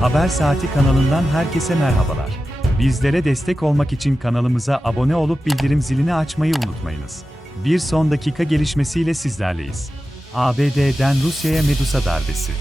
Haber Saati kanalından herkese merhabalar. Bizlere destek olmak için kanalımıza abone olup bildirim zilini açmayı unutmayınız. Bir son dakika gelişmesiyle sizlerleyiz. ABD'den Rusya'ya Medusa darbesi.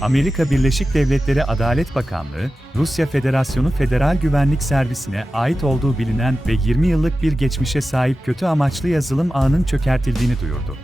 Amerika Birleşik Devletleri Adalet Bakanlığı, Rusya Federasyonu Federal Güvenlik Servisi'ne ait olduğu bilinen ve 20 yıllık bir geçmişe sahip kötü amaçlı yazılım ağının çökertildiğini duyurdu.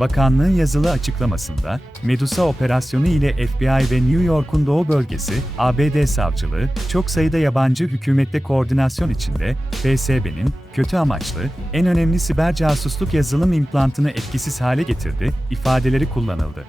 Bakanlığın yazılı açıklamasında, Medusa operasyonu ile FBI ve New York'un doğu bölgesi, ABD savcılığı, çok sayıda yabancı hükümette koordinasyon içinde, FSB'nin, kötü amaçlı, en önemli siber casusluk yazılım implantını etkisiz hale getirdi, ifadeleri kullanıldı.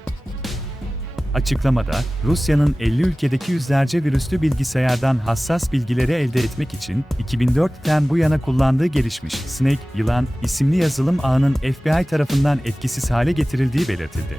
Açıklamada, Rusya'nın 50 ülkedeki yüzlerce virüslü bilgisayardan hassas bilgileri elde etmek için 2004'ten bu yana kullandığı gelişmiş Snake, Yılan isimli yazılım ağının FBI tarafından etkisiz hale getirildiği belirtildi.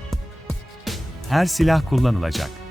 Her silah kullanılacak.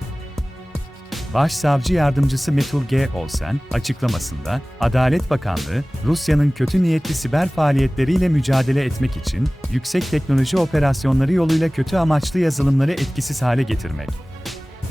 Başsavcı Yardımcısı Metul G. Olsen, açıklamasında, Adalet Bakanlığı, Rusya'nın kötü niyetli siber faaliyetleriyle mücadele etmek için, yüksek teknoloji operasyonları yoluyla kötü amaçlı yazılımları etkisiz hale getirmek,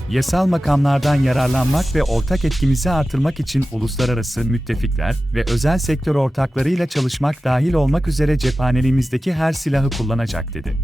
yasal makamlardan yararlanmak ve ortak etkimizi artırmak için uluslararası müttefikler ve özel sektör ortaklarıyla çalışmak dahil olmak üzere cephaneliğimizdeki her silahı kullanacak dedi.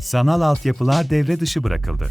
Sanal altyapılar devre dışı bırakıldı.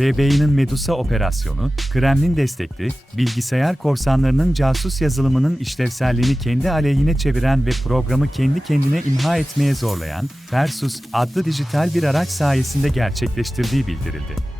FBI'nin Medusa operasyonu, Kremlin destekli, bilgisayar korsanlarının casus yazılımının işlevselliğini kendi aleyhine çeviren ve programı kendi kendine imha etmeye zorlayan, Persus adlı dijital bir araç sayesinde gerçekleştirdiği bildirildi.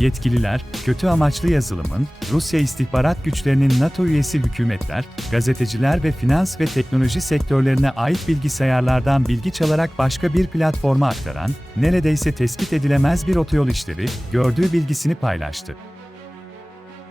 Yetkililer, kötü amaçlı yazılımın, Rusya istihbarat güçlerinin NATO üyesi hükümetler, gazeteciler ve finans ve teknoloji sektörlerine ait bilgisayarlardan bilgi çalarak başka bir platforma aktaran, neredeyse tespit edilemez bir otoyol işlevi, gördüğü bilgisini paylaştı.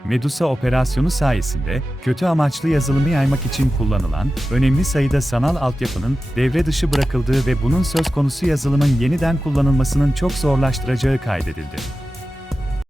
Medusa operasyonu sayesinde, kötü amaçlı yazılımı yaymak için kullanılan, önemli sayıda sanal altyapının devre dışı bırakıldığı ve bunun söz konusu yazılımın yeniden kullanılmasının çok zorlaştıracağı kaydedildi.